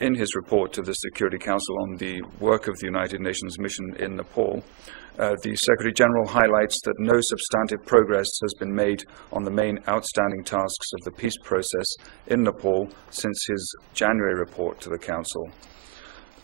in his report to the Security Council on the work of the United Nations mission in Nepal, uh, the Secretary General highlights that no substantive progress has been made on the main outstanding tasks of the peace process in Nepal since his January report to the Council.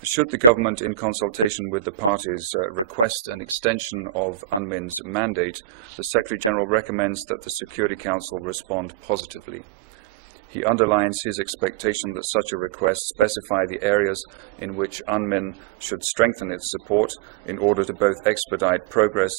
Should the government, in consultation with the parties, uh, request an extension of UNMIN's mandate, the Secretary General recommends that the Security Council respond positively. He underlines his expectation that such a request specify the areas in which UNMIN should strengthen its support in order to both expedite progress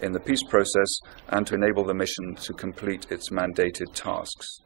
in the peace process and to enable the mission to complete its mandated tasks.